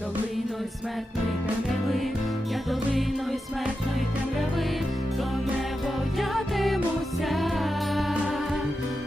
Долиною смертної темряви, я долиною смертної темряви, до не боятимуся,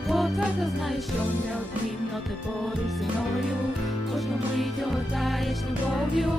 бо твердо знаю, що неодмінно ти поруч зі мною, кожну мить огортаєш любов'ю.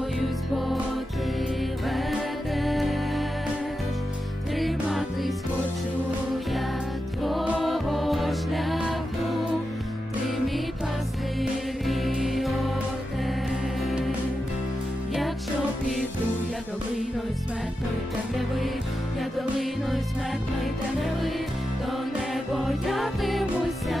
Піду я долиною смертної темряви, я долиною смертної темряви, то не боятимуся,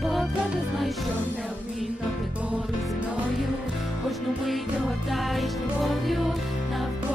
бо твердо знай, що неодмінно ти поруч зі мною, кожну мить огортаєш любов'ю, навколо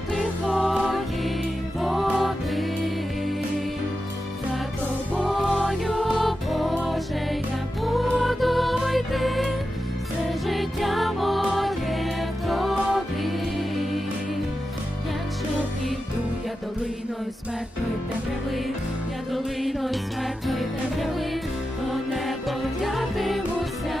Піду я долиною смертної темряви, я долиною смертної темряви, то не боятимуся,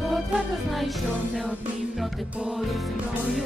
бо твердо знаю, що неодмінно ти поруч зі мною,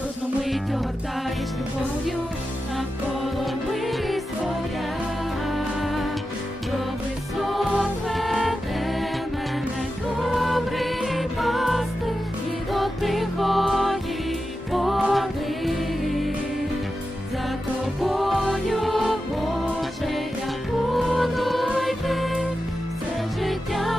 кожну мить огортаєш любов'ю, навколо ми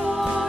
fall.